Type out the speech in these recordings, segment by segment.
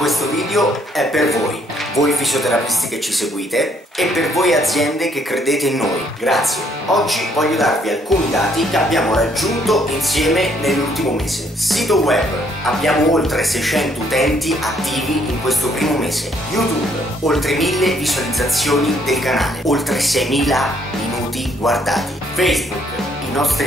Questo video è per voi, voi fisioterapisti che ci seguite e per voi aziende che credete in noi. Grazie. Oggi voglio darvi alcuni dati che abbiamo raggiunto insieme nell'ultimo mese. Sito web, abbiamo oltre 600 utenti attivi in questo primo mese. YouTube, oltre 1000 visualizzazioni del canale, oltre 6000 minuti guardati. Facebook, i nostri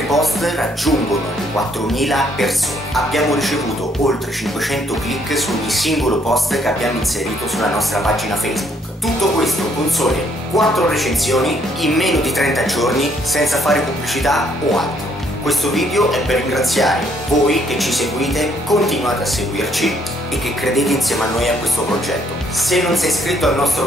post raggiungono le 4.000 persone. Abbiamo ricevuto oltre 500 click su ogni singolo post che abbiamo inserito sulla nostra pagina Facebook. Tutto questo con sole 4 recensioni in meno di 30 giorni senza fare pubblicità o altro. Questo video è per ringraziare voi che ci seguite, continuate a seguirci e che credete insieme a noi a questo progetto. Se non sei iscritto al nostro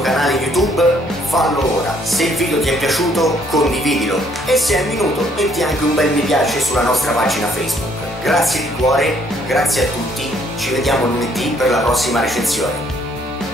canale YouTube, fallo ora. Se il video ti è piaciuto, condividilo. E se è minuto, metti anche un bel mi piace sulla nostra pagina Facebook. Grazie di cuore, grazie a tutti, ci vediamo lunedì per la prossima recensione.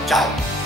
Ciao!